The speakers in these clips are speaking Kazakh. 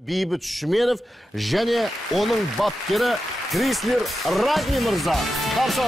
бейбіт шүменов және оның бапкері крислер рагни мырза. Қарсы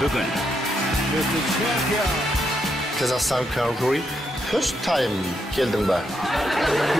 бүгін қазақстан каури first time келдің ба?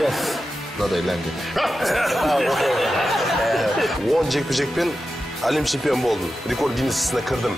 Yes. Мынадай ләңгі. Он жекпе жекпен әлем чемпионы болдым. Рекорд гиннесіне кірдім.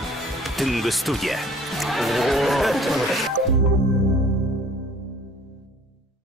Түнгі студия.